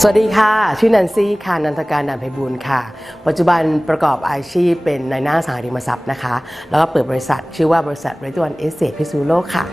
สวัสดีค่ะ ชื่อนันซี่ค่ะนันทการนันไพบูลย์ค่ะ ปัจจุบันประกอบอาชีพเป็นนายหน้าสังหาริมทรัพย์นะคะ แล้วก็เปิดบริษัทชื่อว่าบริษัทเรดวันเอสเซพิซูโลค่ะ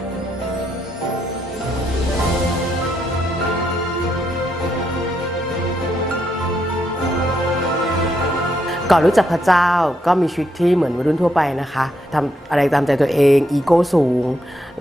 ก่อนรู้จักพระเจ้าก็มีชีวิตที่เหมือนวัยรุ่นทั่วไปนะคะทำอะไรตามใจตัวเอง อีโก้สูง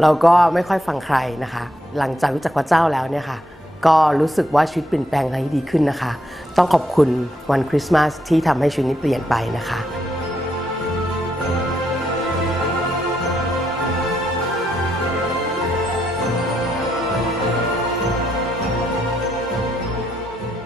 แล้วก็ไม่ค่อยฟังใครนะคะ หลังจากรู้จักพระเจ้าแล้วเนี่ยค่ะ ก็รู้สึกว่าชีวิตเปลี่ยนแปลงในที่ดีขึ้นนะคะ ต้องขอบคุณวันคริสต์มาสที่ทำให้ชีวิตนี้เปลี่ยนไปนะคะ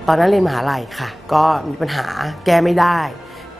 ตอนนั้นเรียนมหาลัยค่ะ ก็มีปัญหาแก้ไม่ได้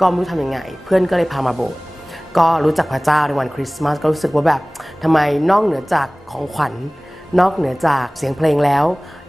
ก็ไม่รู้ทำยังไง เพื่อนก็เลยพามาโบสถ์ก็รู้จักพระเจ้าในวันคริสต์มาสก็รู้สึกว่าแบบทำไมนอกเหนือจากของขวัญ นอกเหนือจากเสียงเพลงแล้ว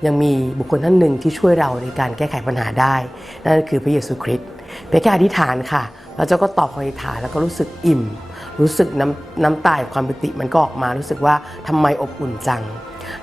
ยังมีบุคคลท่านหนึ่งที่ช่วยเราในการแก้ไขปัญหาได้ นั่นก็คือพระเยซูคริสต์เพียงแค่อธิษฐานค่ะ แล้วเจ้าก็ตอบคำอธิษฐานแล้วก็รู้สึกอิ่ม รู้สึกน้ำน้ำตาแห่งความปิติมันก็ออกมารู้สึกว่าทำไมอบอุ่นจัง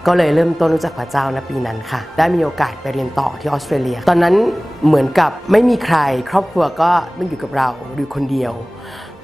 ก็เลยเริ่มต้นรู้จักพระเจ้าณปีนั้นค่ะ ได้มีโอกาสไปเรียนต่อที่ออสเตรเลีย ตอนนั้นเหมือนกับไม่มีใครครอบครัวก็ไม่อยู่กับเราอยู่คนเดียว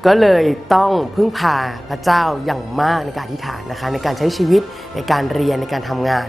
ก็เลยต้องพึ่งพาพระเจ้าอย่างมากในการอธิษฐานนะคะ ในการใช้ชีวิตในการเรียนในการทำงาน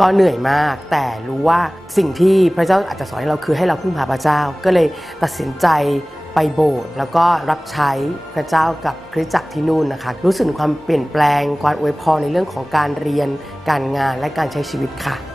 ก็เหนื่อยมาก แต่รู้ว่าสิ่งที่พระเจ้าอาจจะสอนให้เราคือให้เราพึ่งพาพระเจ้า ก็เลยตัดสินใจไปโบสถ์แล้วก็รับใช้พระเจ้ากับคริสตจักรที่นู่นนะคะ รู้สึกความเปลี่ยนแปลงการอวยพรในเรื่องของการเรียนการงานและการใช้ชีวิตค่ะ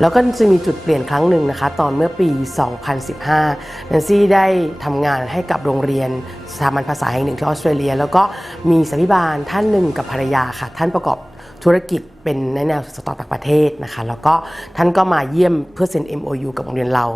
แล้วก็จะมีจุดเปลี่ยนครั้งหนึ่งนะคะ ตอนเมื่อปี 2015นันซี่ได้ทำงานให้กับโรงเรียนสถาบันภาษาแห่งหนึ่งที่ออสเตรเลีย แล้วก็มีสัมพิบาลท่านหนึ่งกับภรรยาค่ะ ท่านประกอบ ธุรกิจเป็นในแนวสตอร์ต่างประเทศนะคะแล้วก็ท่านก็มาเยี่ยมเพื่อเซ็น MOU กับโรงเรียนเรา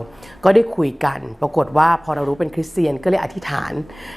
ก็ได้คุยกัน ปรากฏว่าพอเรารู้เป็นคริสเตียนก็เลยอธิษฐาน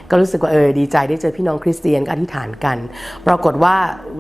ก็รู้สึกว่าเออดีใจได้เจอพี่น้องคริสเตียนก็อธิษฐานกัน ปรากฏว่า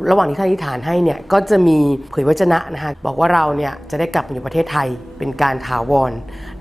ระหว่างที่ท่านอธิษฐานให้เนี่ยก็จะมีเผยวจนะนะคะบอกว่าเราเนี่ยจะได้กลับมาอยู่ประเทศไทยเป็นการถาวร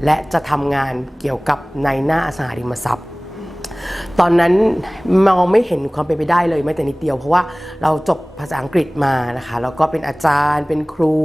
และจะทำงานเกี่ยวกับในหน้าอสังหาริมทรัพย์ ตอนนั้นมองไม่เห็นความเป็นไปได้เลยแม้แต่นิดเดียว เพราะว่าเราจบภาษาอังกฤษมานะคะแล้วก็เป็นอาจารย์ เป็นครู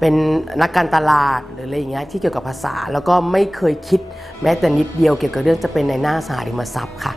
เป็นนักการตลาดหรืออะไรอย่างเงี้ยที่เกี่ยวกับภาษา แล้วก็ไม่เคยคิดแม้แต่นิดเดียวเกี่ยวกับเรื่องจะเป็นในหน้าสาริมทรัพย์ค่ะ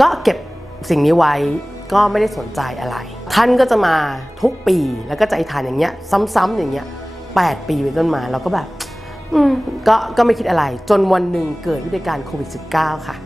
ก็เก็บสิ่งนี้ไว้ก็ไม่ได้สนใจอะไร ท่านก็จะมาทุกปีแล้วก็จะอธิษฐานอย่างเงี้ย ซ้ำๆอย่างเงี้ยแปดปีเป็นต้นมาเราก็แบบก็ก็ไม่คิดอะไรจนวันหนึ่งเกิดวิกฤตการณ์โควิด -19 ค่ะ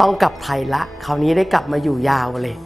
ต้องกลับไทยละ คราวนี้ได้กลับมาอยู่ยาวเลย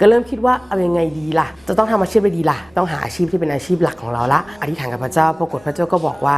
ก็เริ่มคิดว่าเอายังไงดีล่ะ จะต้องทำอาชีพอะไรดีล่ะ ต้องหาอาชีพที่เป็นอาชีพหลักของเราละ อธิษฐานกับพระเจ้า ปรากฏพระเจ้าก็บอกว่า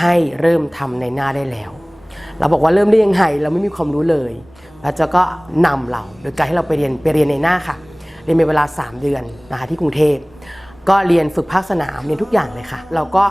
ให้เริ่มทำในหน้าได้แล้ว เราบอกว่าเริ่มได้ยังไงเราไม่มีความรู้เลย พระเจ้าก็นำเราโดยการให้เราไปเรียนไปเรียนในหน้าค่ะ เรียนเป็นเวลา 3 เดือนนะคะที่กรุงเทพ ก็เรียนฝึกภาคสนามเรียนทุกอย่างเลยค่ะ เราก็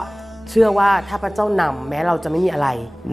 เชื่อว่าถ้าพระเจ้านำแม้เราจะไม่มีอะไร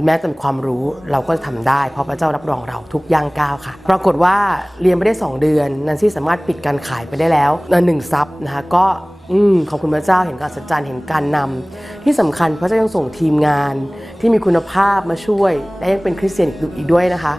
แม้แต่ความรู้เราก็จะทำได้ เพราะพระเจ้ารับรองเราทุกย่างก้าวค่ะ ปรากฏว่าเรียนไปได้ 2 เดือน นันซี่สามารถปิดการขายไปได้แล้วหนึ่งซับนะคะก็อืมขอบคุณพระเจ้าเห็นการสัจจรเห็นการนำที่สำคัญพระเจ้ายังส่งทีมงาน ที่มีคุณภาพมาช่วย และยังเป็นคริสเตียนอีกด้วยนะคะ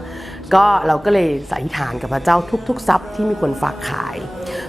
ก็เราก็เลยสาธิษฐานกับพระเจ้าทุกๆทรัพย์ที่มีคนฝากขาย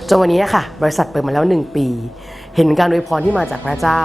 จนวันนี้ค่ะ บริษัทเปิดมาแล้ว 1 ปี เห็นการอวยพรที่มาจากพระเจ้า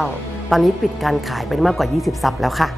ตอนนี้ปิดการขายไปได้มากกว่า 20 ซับแล้วค่ะ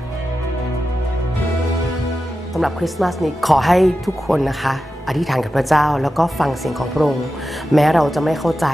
สำหรับคริสต์มาสนี้ขอให้ทุกคนนะคะ อธิษฐานกับพระเจ้าแล้วก็ฟังเสียงของพระองค์ แม้เราจะไม่เข้าใจ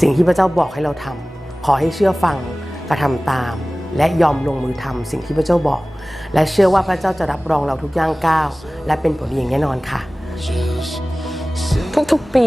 สิ่งที่พระเจ้าบอกให้เราทำขอให้เชื่อฟังกระทำตาม และยอมลงมือทำสิ่งที่พระเจ้าบอก และเชื่อว่าพระเจ้าจะรับรองเราทุกย่างก้าวและเป็นผลดีอย่างแน่นอนค่ะ ทุกๆปี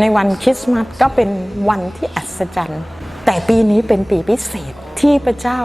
ในวันคริสต์มาสก็เป็นวันที่อัศจรรย์ แต่ปีนี้เป็นปีพิเศษที่พระเจ้า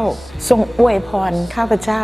ทรงอวยพรข้าพเจ้า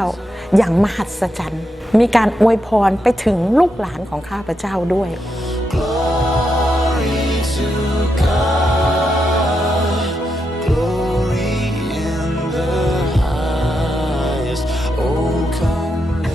อย่างมหัศจรรย์ มีการอวยพรไปถึงลูกหลานของข้าพเจ้าด้วย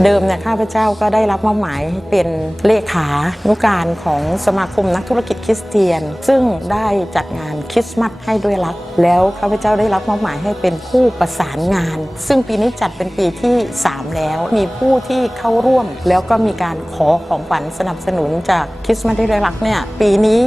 เดิมเนี่ยข้าพเจ้าก็ได้รับมอบหมายเป็นเลขานุการของสมาคมนักธุรกิจคริสเตียน ซึ่งได้จัดงานคริสต์มาสให้ด้วยรัก แล้วข้าพเจ้าได้รับมอบหมายให้เป็นผู้ประสานงาน ซึ่งปีนี้จัดเป็นปีที่ 3 แล้ว มีผู้ที่เข้าร่วม แล้วก็มีการขอของขวัญสนับสนุนจากคริสต์มาสให้ด้วยรักเนี่ยปีนี้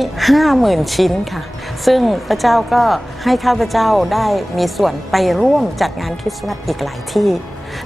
50,000 ชิ้นค่ะ ซึ่งพระเจ้าก็ให้ข้าพเจ้าได้มีส่วนไปร่วมจัดงานคริสต์มาสอีกหลายที่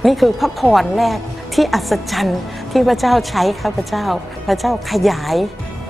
นี่คือพระพรแรกที่อัศจรรย์ที่พระเจ้าใช้ข้าพเจ้า พระเจ้าขยาย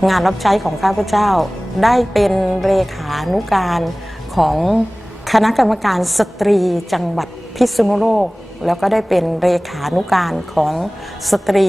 งานรับใช้ของข้าพเจ้า ได้เป็นเลขานุการของคณะกรรมการสตรีจังหวัดพิษณุโลก แล้วก็ได้เป็นเลขานุการของสตรี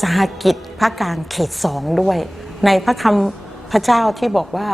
สหกิจภาคกลางเขตสองด้วย ในพระคำพระเจ้าที่บอกว่า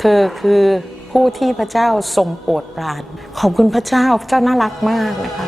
เธอคือผู้ที่พระเจ้าทรงโปรดปราน ขอบคุณพระเจ้าพระเจ้าน่ารักมากนะคะ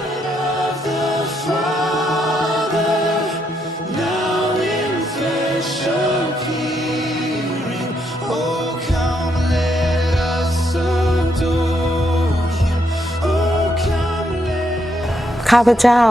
ข้าพเจ้า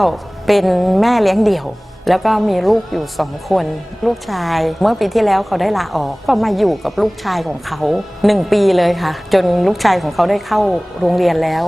เป็นแม่เลี้ยงเดี่ยว แล้วก็มีลูกอยู่สองคน ลูกชายเมื่อปีที่แล้วเขาได้ลาออก ก็มาอยู่กับลูกชายของเขาหนึ่งปีเลยค่ะ จนลูกชายของเขาได้เข้าโรงเรียนแล้ว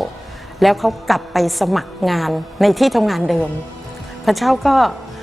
แล้วเขากลับไปสมัครงานในที่ทำงานเดิม พระเจ้าก็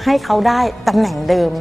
ให้เขาได้ตำแหน่งเดิม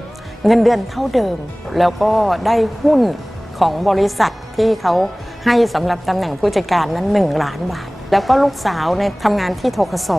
เงินเดือนเท่าเดิม แล้วก็ได้หุ้นของบริษัทที่เขาให้สำหรับตำแหน่งผู้จัดการนั้น1ล้านบาท แล้วก็ลูกสาวในทำงานที่ทกศ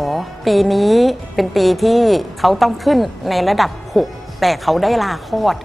ปีนี้เป็นปีที่เขาต้องขึ้นในระดับ 6 แต่เขาได้ลาคลอด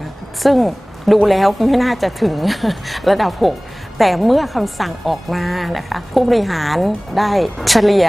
ซึ่งดูแล้วไม่น่าจะถึงระดับ 6 แต่เมื่อคำสั่งออกมานะคะ ผู้บริหารได้เฉลี่ย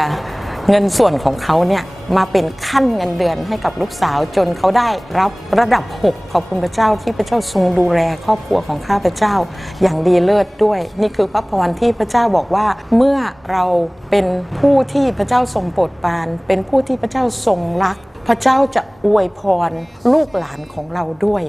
เงินส่วนของเขาเนี่ยมาเป็นขั้นเงินเดือนให้กับลูกสาวจนเขาได้รับระดับ 6 ขอบคุณพระเจ้าที่พระเจ้าทรงดูแลครอบครัวของข้าพระเจ้าอย่างดีเลิศด้วย นี่คือพระพรที่พระเจ้าบอกว่า เมื่อเราเป็นผู้ที่พระเจ้าทรงโปรดปราน เป็นผู้ที่พระเจ้าทรงรัก พระเจ้าจะอวยพรลูกหลานของเราด้วย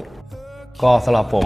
ก็สำหรับผม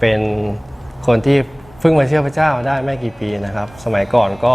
เป็นคนที่เพิ่งมาเชื่อพระเจ้าได้ไม่กี่ปีนะครับ สมัยก่อนก็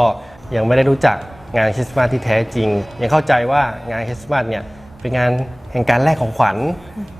ยังไม่ได้รู้จัก งานคริสต์มาสที่แท้จริง ยังเข้าใจว่างานคริสต์มาสเนี่ยเป็นงานแห่งการแลกของขวัญ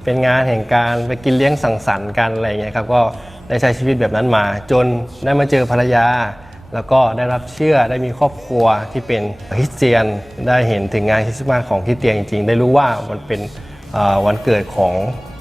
เป็นงานแห่งการไปกินเลี้ยงสังสรรค์กันอะไรอย่างเงี้ยครับก็ได้ใช้ชีวิตแบบนั้นมา จนได้มาเจอภรรยา แล้วก็ได้รับเชื่อได้มีครอบครัวที่เป็นคริสเตียน ได้เห็นถึงงานคริสต์มาสของคริสเตียนจริงๆ ได้รู้ว่ามันเป็นวันเกิดของ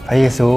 พระเยซู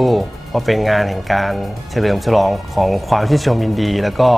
ว่าเป็นงานแห่งการเฉลิมฉลองของความที่ชมยินดี แล้วก็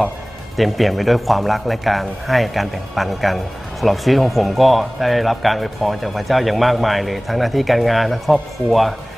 เต็มเปลี่ยนไปด้วยความรักและการให้การแบ่งปันกัน สำหรับชีวิตของผมก็ได้รับการอวยพรจากพระเจ้าอย่างมากมายเลย ทั้งหน้าที่การงานทั้งครอบครัว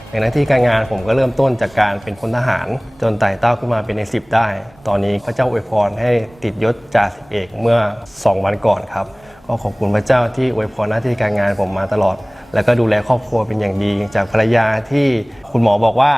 อย่างหน้าที่การงานผมก็เริ่มต้นจากการเป็นพลทหาร จนไต่เต้าขึ้นมาเป็นในสิบได้ ตอนนี้พระเจ้าอวยพรให้ติดยศจ่าสิบเอกเมื่อ 2 วันก่อนครับก็ขอบคุณพระเจ้าที่อวยพรหน้าที่การงานผมมาตลอด แล้วก็ดูแลครอบครัวเป็นอย่างดีจากภรรยาที่คุณหมอบอกว่า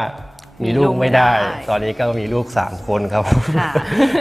มีลูกไม่ได้มีลูกไม่ได้ ตอนนี้ก็มีลูก 3 คนครับค่ะ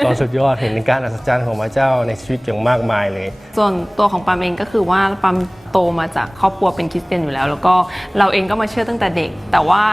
ตอนสุดยอดเห็นการอัศจรรย์ของพระเจ้าในชีวิตอย่างมากมายเลย ส่วนตัวของปามเองก็คือว่าปามโตมาจากครอบครัวเป็นคริสเตียนอยู่แล้ว แล้วก็เราเองก็มาเชื่อตั้งแต่เด็ก แต่ว่า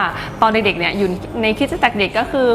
ตอนเด็กๆเนี่ยอยู่ในคริสตจักรเด็กก็คือ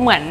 เหมือน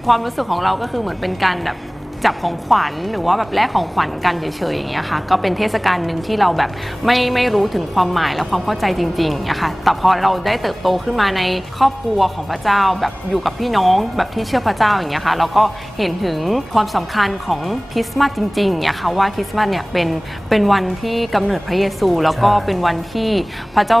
ความรู้สึกของเราก็คือเหมือนเป็นการแบบ จับของขวัญหรือว่าแบบแลกของขวัญกันเฉยๆอย่างเงี้ยค่ะก็เป็นเทศกาลหนึ่งที่เราแบบไม่ไม่รู้ถึงความหมายและความเข้าใจจริงๆนะคะแต่พอเราได้เติบโตขึ้นมาในครอบครัวของพระเจ้า แบบอยู่กับพี่น้องแบบที่เชื่อพระเจ้าอย่างเงี้ยค่ะเราก็เห็นถึงความสำคัญของคริสต์มาสจริงๆอย่างเงี้ยค่ะว่าคริสต์มาสเนี่ยเป็นเป็นวันที่กำเนิดพระเยซู แล้วก็ใช่เป็นวันที่พระเจ้า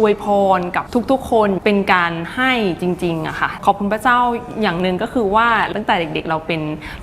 อวยพรกับทุกๆ คนเป็นการให้จริงๆอะค่ะขอบคุณพระเจ้าอย่างหนึ่งก็คือว่าตั้งแต่เด็กๆ เราเป็น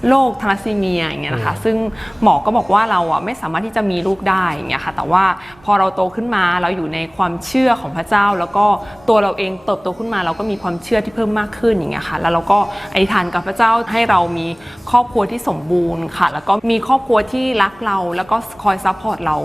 โรคทาลัสซีเมียอย่างเงี้ยนะคะ ซึ่งหมอก็บอกว่าเราอะไม่สามารถที่จะมีลูกได้อย่างเงี้ยค่ะ แต่ว่าพอเราโตขึ้นมาเราอยู่ในความเชื่อของพระเจ้า แล้วก็ตัวเราเองเติบโตขึ้นมา เราก็มีความเชื่อที่เพิ่มมากขึ้นอย่างเงี้ยค่ะ แล้วเราก็อธิษฐานกับพระเจ้าให้เรามีครอบครัวที่สมบูรณ์ค่ะ แล้วก็มีครอบครัวที่รักเราแล้วก็คอยซัพพอร์ตเรา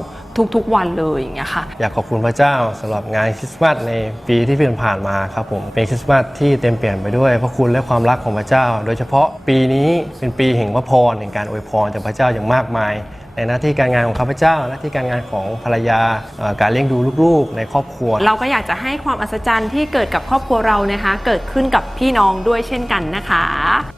ทุกๆวันเลยอย่างเงี้ยค่ะ อยากขอบคุณพระเจ้าสำหรับงานคริสต์มาสในปีที่ผ่านมาครับผมเป็นคริสต์มาสที่เต็มเปลี่ยนไปด้วยพระคุณและความรักของพระเจ้า โดยเฉพาะปีนี้เป็นปีแห่งพระพรแห่งการอวยพรจากพระเจ้าอย่างมากมาย ในหน้าที่การงานของข้าพเจ้า หน้าที่การงานของภรรยาเอ่อการเลี้ยงดูลูกๆ ในครอบครัว เราก็อยากจะให้ความอัศจรรย์ที่เกิดกับครอบครัวเรานะคะ เกิดขึ้นกับพี่น้องด้วยเช่นกันนะคะ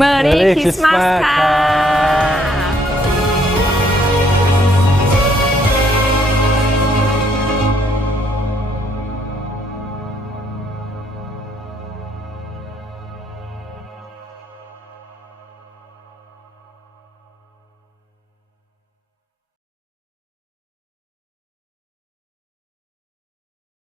Merry Merry Christmas Christmas ค่ะครับ